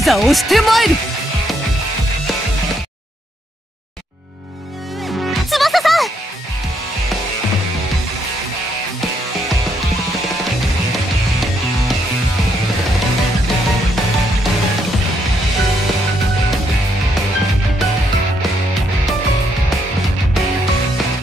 倒してまいる。翼さん。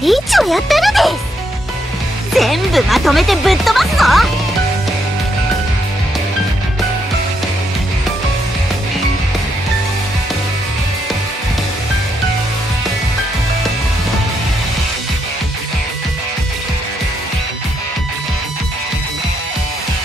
一丁やってるです。全部まとめてぶっ飛ばすぞ。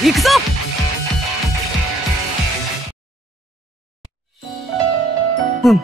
行くぞ！うん。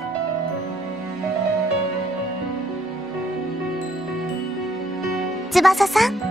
翼さん？